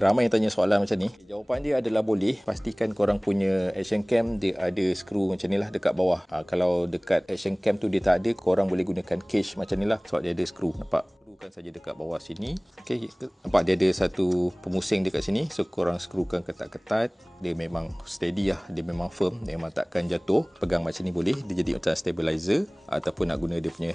Ramai yang tanya soalan macam ni. Jawapan dia adalah boleh. Pastikan korang punya action cam dia ada skru macam ni lah dekat bawah. Ha, kalau dekat action cam tu dia tak ada, korang boleh gunakan cage macam ni lah sebab dia ada skru. Nampak? Skrukan saja dekat bawah sini. Okey, nampak dia ada satu pemusing dekat sini. So korang skrukan ketat-ketat. Dia memang steady lah. Dia memang firm. Dia memang takkan jatuh. Pegang macam ni boleh. Dia jadi macam stabilizer. Ataupun nak guna dia punya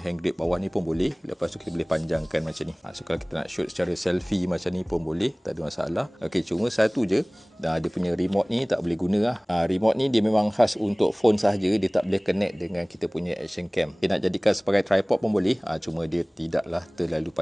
hand grip bawah ni pun boleh. Lepas tu kita boleh panjangkan macam ni. Ha, so kalau kita nak shoot secara selfie macam ni pun boleh. Tak ada masalah. Okey, cuma satu je. Dah dia punya remote ni tak boleh guna lah. Ha, remote ni dia memang khas untuk phone sahaja. Dia tak boleh connect dengan kita punya action cam. Dia nak jadikan sebagai tripod pun boleh. Ha, cuma dia tidaklah terlalu panjang.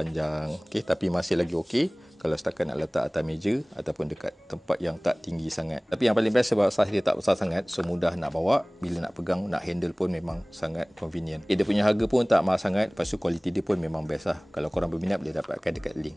Okey, tapi masih lagi okey kalau setakat nak letak atas meja ataupun dekat tempat yang tak tinggi sangat. Tapi yang paling best sebab saiz dia tak besar sangat, so mudah nak bawa, bila nak pegang, nak handle pun memang sangat convenient. Okay, dia punya harga pun tak mahal sangat, lepas tu kualiti dia pun memang best lah. Kalau korang berminat boleh dapatkan dekat link.